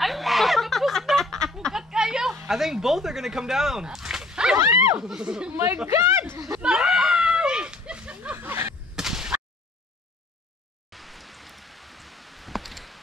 Ay, tapos na. Bukat kayo. I think both are gonna come down. Oh my God!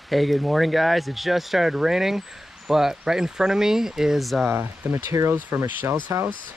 Hey, good morning guys. It just started raining, but right in front of me is uh, the materials for Michelle's house.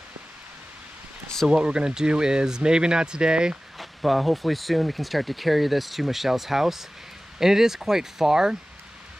So what we're gonna do is, maybe not today, but hopefully soon we can start to carry this to Michelle's house. And it is quite far.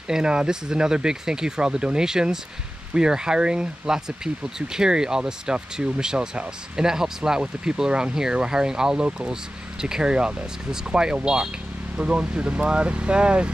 And uh, this is another big thank you for all the donations. We are hiring lots of people to carry all this stuff to Michelle's house. And that helps a lot with the people around here. We're hiring all locals to carry all this because it's quite a walk. We're going through the mud. Hey.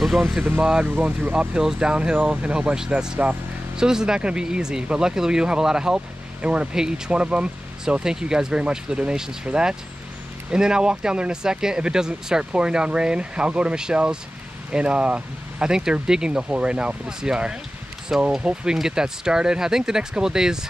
We're going through the mud, we're going through uphills, downhill, and a whole bunch of that stuff. So this is not gonna be easy, but luckily we do have a lot of help and we're gonna pay each one of them. So thank you guys very much for the donations for that. And then I'll walk down there in a second. If it doesn't start pouring down rain, I'll go to Michelle's and uh, I think they're digging the hole right now for the CR. So hopefully we can get that started. I think the next couple days,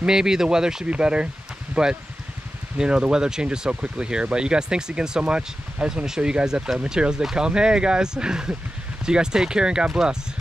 maybe the weather should be better, but you know, the weather changes so quickly here. But you guys, thanks again so much. I just want to show you guys that the materials did come. Hey guys. so you guys take care and God bless.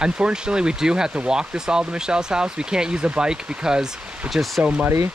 Unfortunately, we do have to walk this all to Michelle's house. We can't use a bike because it's just so muddy.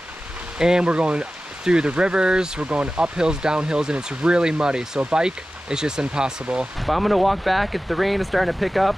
And we're going through the rivers, we're going up hills, down hills, and it's really muddy. So a bike is just impossible. But I'm gonna walk back if the rain is starting to pick up.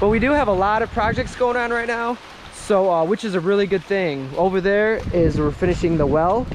But we do have a lot of projects going on right now. So, uh, which is a really good thing. Over there is we're finishing the well.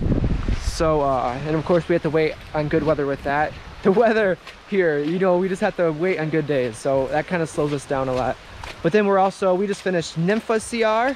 So, uh, and of course we have to wait on good weather with that. The weather here, you know, we just have to wait on good days. So that kind of slows us down a lot. But then we're also, we just finished Nympha CR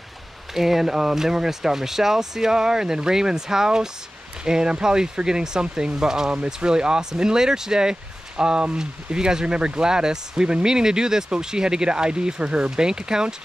and um, then we're gonna start Michelle CR and then Raymond's house. And I'm probably forgetting something, but um, it's really awesome. And later today, um, if you guys remember Gladys, we've been meaning to do this, but she had to get an ID for her bank account.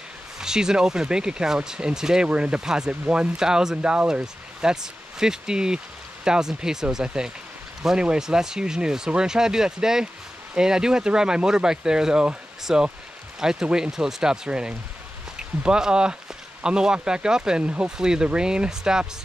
She's gonna open a bank account and today we're gonna deposit $1,000. That's 50,000 pesos, I think. But anyway, so that's huge news. So we're gonna try to do that today. And I do have to ride my motorbike there though, so I have to wait until it stops raining. But uh, I'm gonna walk back up and hopefully the rain stops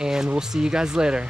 and we'll see you guys later.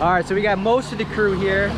All right, so we got most of the crew here.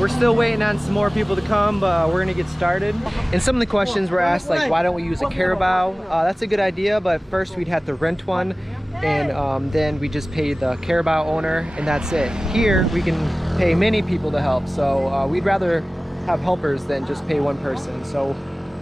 We're still waiting on some more people to come, but uh, we're gonna get started. And some of the questions were asked, like, why don't we use a carabao? Uh, that's a good idea, but first we'd have to rent one, and um, then we just pay the carabao owner, and that's it. Here, we can pay many people to help, so uh, we'd rather have helpers than just pay one person. So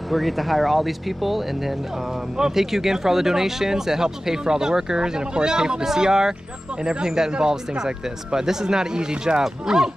we're going to hire all these people, and then um, and thank you again for all the donations. It helps pay for all the workers, and of course pay for the CR and everything that involves things like this. But this is not an easy job. Ooh.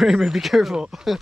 Raymond, be careful. but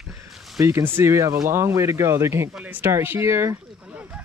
you can see we have a long way to go. They're going to start here,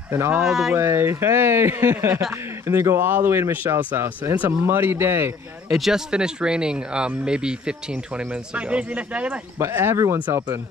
then all the way, hey, and then go all the way to Michelle's house. And it's a muddy day. It just finished raining um, maybe 15, 20 minutes ago. But everyone's helping.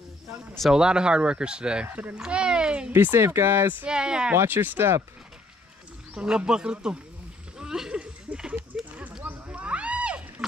So a lot of hard workers today. Hey! Be safe, guys. Yeah, yeah. Watch your step.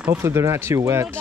Hopefully they're not too wet.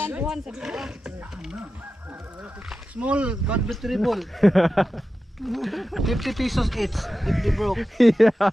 Small but bearable. 50 pesos each if they broke. yeah.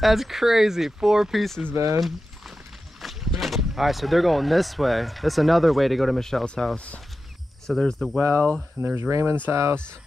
That's crazy. Four pieces, man. All right, so they're going this way. That's another way to go to Michelle's house. So there's the well and there's Raymond's house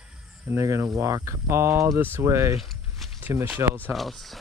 and they're gonna walk all this way to Michelle's house.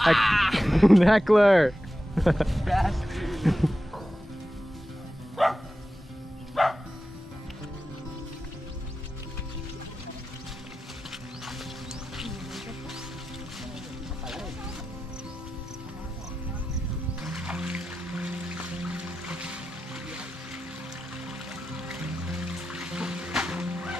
Ah! Heckler!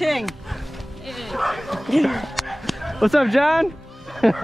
Yachting! What's up, John?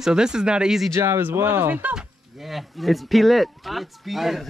So this is not an easy job as well. Yeah. It's pilit. It's pilit.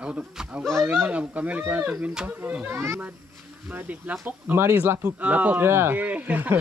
Are maki. Ako to. Ako limon, ako kamel ko na minto. Madi, lapok. Oh. Mari is lapuk. Oh, lapok. Yeah.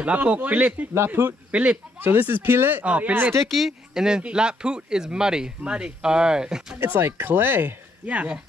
Lapok, pilit. Laput. Pilit. So this is pilit. Oh, oh pilit. Sticky. And then laput is muddy. Muddy. All right. It's like clay. Yeah.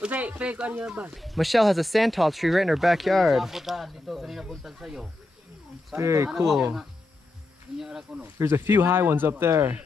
Usay, pe ko niya ba? Michelle has a santol tree right in her backyard. Dito kanina buntag sayo. Very cool. There's a few high ones up there.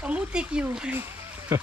Kamutik you.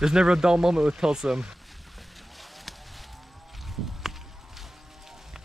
There's never a dull moment with Pilsum.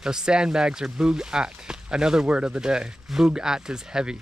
Those sandbags are boog-at. Another word of the day. Boog-at is heavy.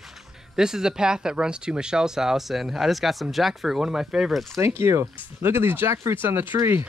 This is a path that runs to Michelle's house and I just got some jackfruit, one of my favorites. Thank you. Look at these jackfruits on the tree.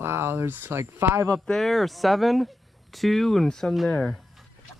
Wow, there's like five up there, or seven, two, and some there.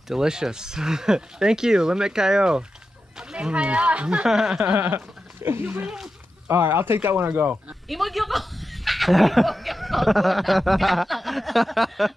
Delicious. Thank you, Limit Kayo. All right, I'll take that one and go. Imog yung ko.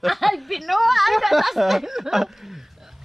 Ay, binuha ay natas.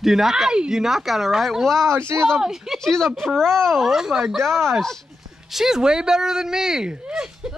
Do you knock? Ay! You knock on it, right? Wow, she's a she's a pro. Oh my gosh, she's way better than me.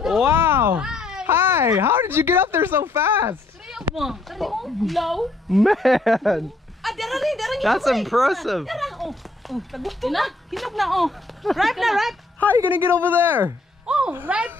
Wow. Hi. How did you get up there so fast, Sa'yo mo. Sa'yo mo. Low. man? Ah, dara rin, dara rin. That's impressive. Dara, tagupto na. Hinog na. Ripe na, ripe. How are you gonna get over there? Oh, ripe.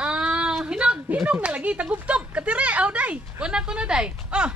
Ah, hinog. Hinog na lagi. Taguptog. Katire, oh, day. Kuna, kuna, day. Oh,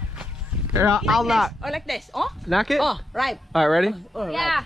Here, I'll, I'll like knock. this. Oh, like this. Oh, Knock it. oh, ripe. All right, ready? Oh. Yeah.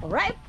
Oh, ripe.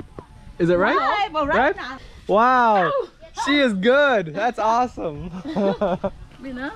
Is it right? Ripe, oh, ripe Ripe? na. Wow. She is good. That's awesome. Bina.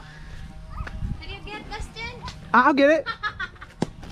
Did you get Dustin? I'll get it.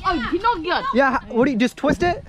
Oh, hinog yun. Yeah. What do you just twist it?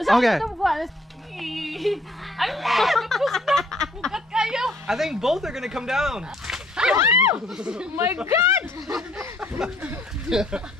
Okay. Ay, tapos na. Bukat kayo. I think both are gonna come down. Oh my God!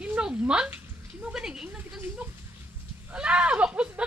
Hinog man? Hinog ganing ingnan kita hinog. Ala, mapus na.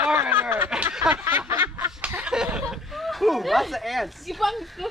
No! All right, all right. Ooh, lots of ants. Ibang ko.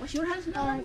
Wash your hands now.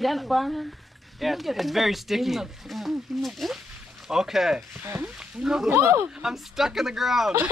Yan, parang. Yeah, it's very sticky. Hinog. Mm, Hinog. Okay. Oh! I'm stuck in the ground.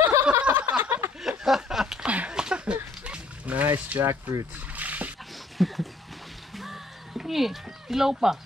nice jackfruits. Eh, Ilaw pa.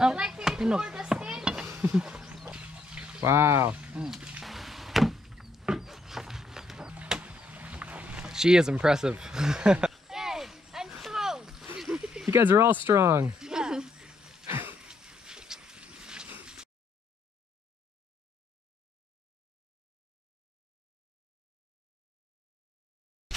Oh, You like to eat Hinog. more Dustin? Wow. She is impressive. Good. I'm strong. you guys are all strong. Yeah.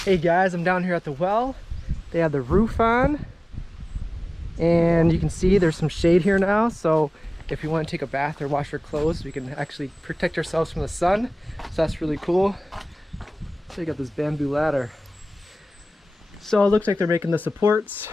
Hey guys, I'm down here at the well. They have the roof on. And you can see there's some shade here now. So if you want to take a bath or wash your clothes, we can actually protect ourselves from the sun. So that's really cool. So you got this bamboo ladder. So it looks like they're making the supports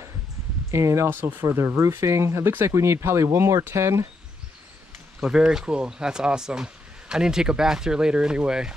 and also for the roofing. It looks like we need probably one more 10. But very cool. That's awesome. I need to take a bath here later anyway.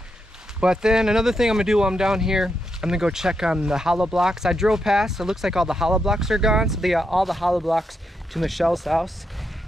But then another thing I'm gonna do while I'm down here, I'm gonna go check on the hollow blocks. I drove past, it looks like all the hollow blocks are gone. So they got all the hollow blocks to Michelle's house.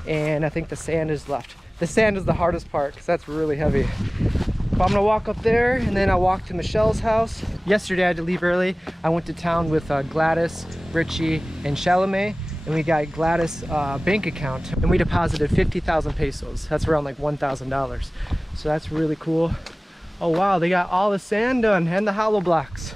And I think the sand is left. The sand is the hardest part because that's really heavy. But I'm gonna walk up there and then I'll walk to Michelle's house. Yesterday I had to leave early. I went to town with uh, Gladys, Richie, and Chalamet. And we got Gladys' uh, bank account and we deposited 50,000 pesos. That's around like $1,000. So that's really cool. Oh wow, they got all the sand done and the hollow blocks.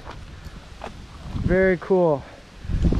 Very cool.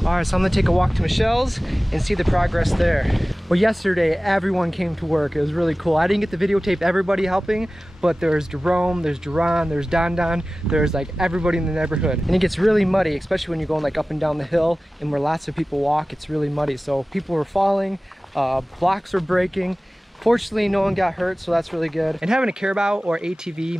All right, so I'm gonna take a walk to Michelle's and see the progress there. Well, yesterday everyone came to work. It was really cool. I didn't get the videotape everybody helping, but there's Jerome, there's Duran, there's Don Don, there's like everybody in the neighborhood. And it gets really muddy, especially when you're going like up and down the hill and where lots of people walk, it's really muddy. So people were falling, uh, blocks were breaking, Fortunately, no one got hurt, so that's really good. And having a Carabao or ATV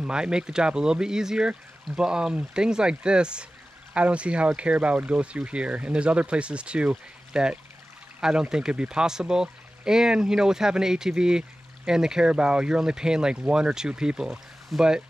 might make the job a little bit easier, but um, things like this, I don't see how a Carabao would go through here. And there's other places too that I don't think it'd be possible. And you know, with having an ATV and the Carabao, you're only paying like one or two people. But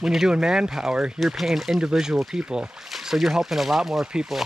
when you're doing manpower, you're paying individual people. So you're helping a lot more people.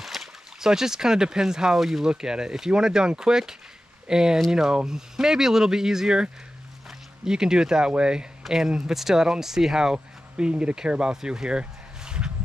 So it just kind of depends how you look at it. If you want it done quick and you know, maybe a little bit easier, you can do it that way. And but still I don't see how we can get a Carabao through here.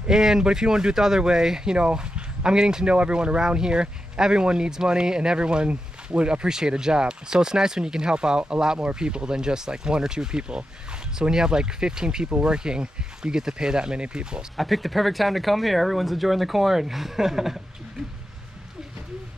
And but if you want to do it the other way, you know, I'm getting to know everyone around here. Everyone needs money and everyone would appreciate a job. So it's nice when you can help out a lot more people than just like one or two people. So when you have like 15 people working, you get to pay that many people. I picked the perfect time to come here. Everyone's enjoying the corn.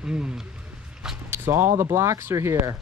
Mm. So all the blocks are here.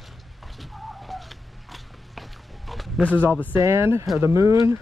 This is all the sand or the moon.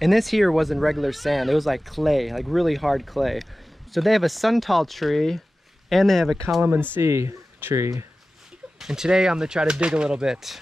And this here wasn't regular sand. It was like clay, like really hard clay. So they have a santol tree and they have a calamansi tree. And today I'm gonna try to dig a little bit.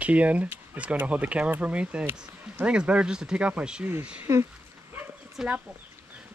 Kian is going to hold the camera for me. Thanks. I think it's better just to take off my shoes. It's lapo.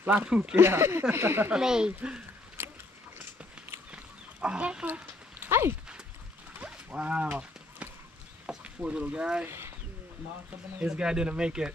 Lapuk, yeah. Play. Careful. Ah. Ay! Wow. Poor little guy. This guy didn't make it.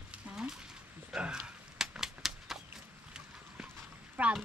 Frog.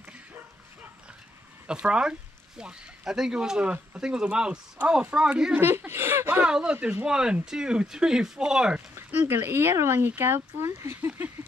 A frog? Yeah. I think it was a I think it was a mouse. Oh, a frog here. wow, look, there's one, two, three, four. Ang kalaiyar, mangikapon.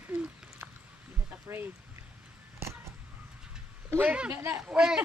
Not afraid. Wait, wait.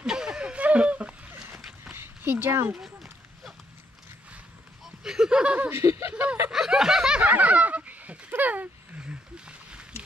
He jumped.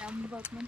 Lambot man.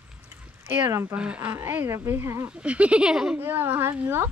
Ayaw lang pang, ah, ay, grabe ha. Hindi mo mahadlok.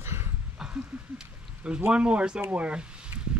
There's one more somewhere.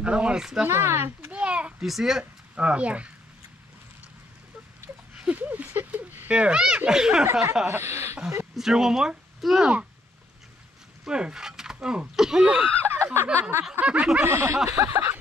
I don't want to step on it. There. Do you see it? Oh, okay. Yeah. Here. Is there one more? Yeah. Where? Oh.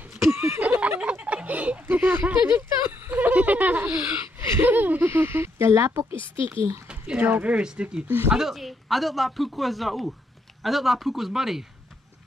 The lapok is sticky. Yeah, very sticky. I thought I thought lapuk was uh, ooh. I thought lapuk was muddy.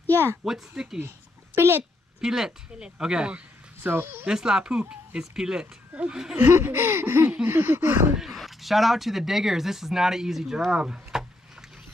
Yeah, What's sticky? pilit. Pilit. Pilit. Okay. Yeah. So this lapuk is pilit. Shout out to the diggers. This is not an easy job.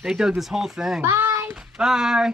They dug this whole thing. Bye. Bye.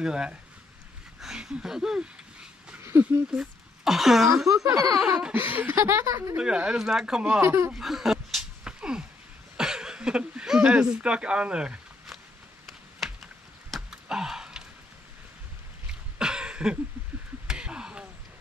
Look at that. Look at that. That does not come off. that is stuck on there.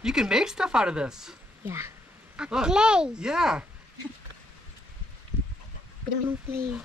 You can make stuff out of this. Yeah. Look. Play. Yeah. Play.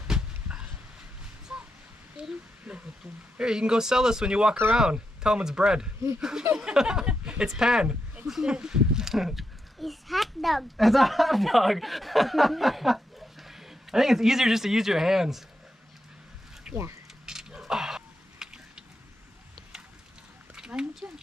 Here, you can go sell this when you walk around. Tell them it's bread. it's pan. It's hot dog. It's a hot dog. I think it's easier just to use your hands. Yeah. Main dyan.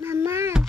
Mama.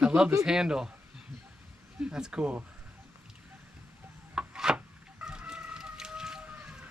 I love this handle. That's cool.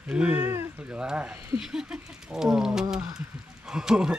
Ooh, look at that. Oh.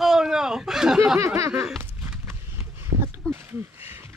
oh no!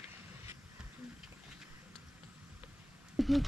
Look,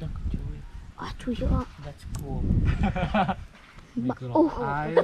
Joey, Ah, tuyo. that's cool. Ba- little oh, eyes.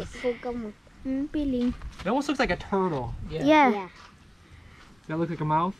kamu. Hmm, piling. It almost looks like a turtle. Yeah. Does that looks like a mouth?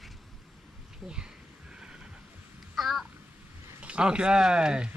Yeah. Okay.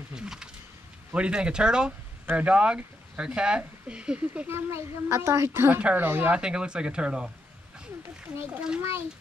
What do you think? A turtle? Or a dog? Or a cat? A turtle. A turtle. turtle. Yeah, I think it looks like a turtle.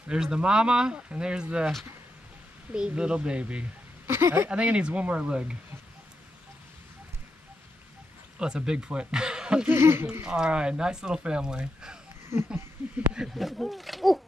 There's the mama, and there's the Baby. little baby. I, I think it needs one more leg. Oh, it's a Bigfoot. All right, nice little family. oh,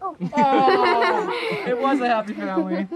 it was a happy family.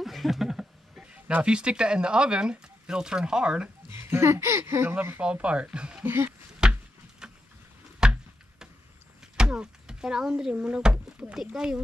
now, if you stick that in the oven, it'll turn hard. and It'll never fall apart. No. Kaya Andre mo na puti kayo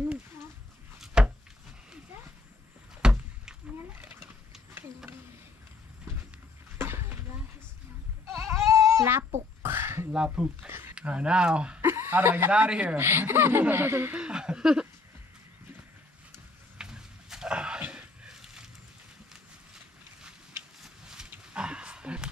no. Lapok. La poop. All right, now, how do I get out of here?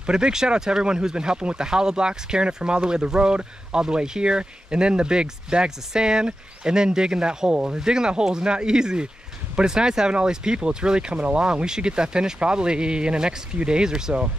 But a big shout out to everyone who's been helping with the hollow blocks, carrying it from all the way to the road, all the way here, and then the big bags of sand, and then digging that hole. Digging that hole is not easy, but it's nice having all these people. It's really coming along. We should get that finished probably in the next few days or so.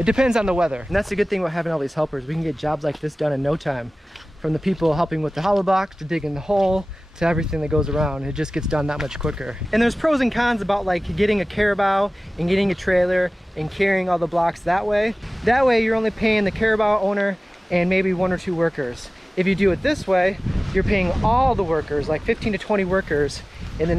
It depends on the weather. And that's the good thing about having all these helpers. We can get jobs like this done in no time. From the people helping with the hollow block to digging the hole to everything that goes around. It just gets done that much quicker. And there's pros and cons about like getting a carabao and getting a trailer and carrying all the blocks that way. That way you're only paying the carabao owner and maybe one or two workers. If you do it this way, you're paying all the workers, like 15 to 20 workers, and then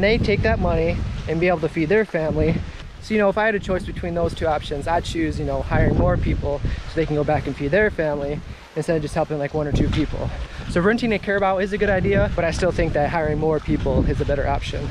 they take that money and be able to feed their family. So, you know, if I had a choice between those two options, I'd choose, you know, hiring more people so they can go back and feed their family instead of just helping like one or two people. So renting a carabao is a good idea, but I still think that hiring more people is a better option.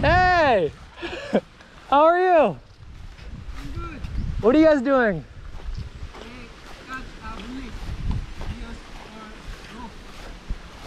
Hey! How are you? What are you guys doing?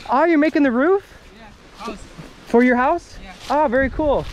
Oh, you're making the roof? Yeah, House. For your house? Yeah. Oh, very cool.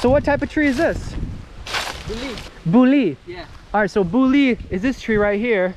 So what type of tree is this? Believe. Buli. Yeah. All right, so buli is this tree right here.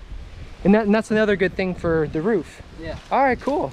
And, that, and that's another good thing for the roof. Yeah. All right, cool.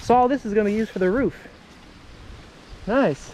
So all this is gonna be used for the roof. Nice.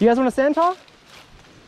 You guys want a sandal?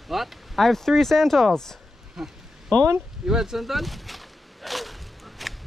What? I have three sandals. Owen? You want something?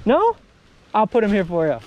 No? I'll put them here for you.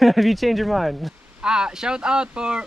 if you change your mind. Ah, shout out for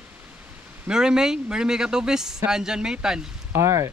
Mary May, Mary May Katubis, and John Maytan. All right.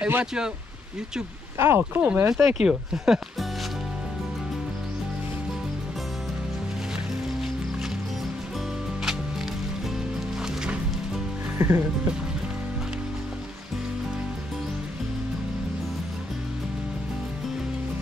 I watch your YouTube. Oh, cool, man. Thank you. I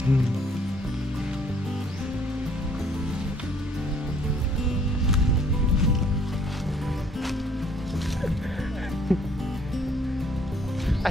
hmm.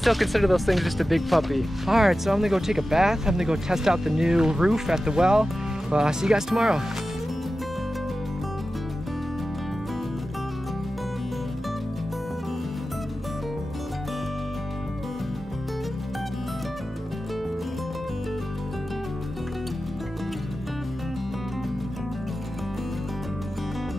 Still consider those things just a big puppy. All right, so I'm gonna go take a bath. I'm gonna go test out the new roof at the well. I'll see you guys tomorrow.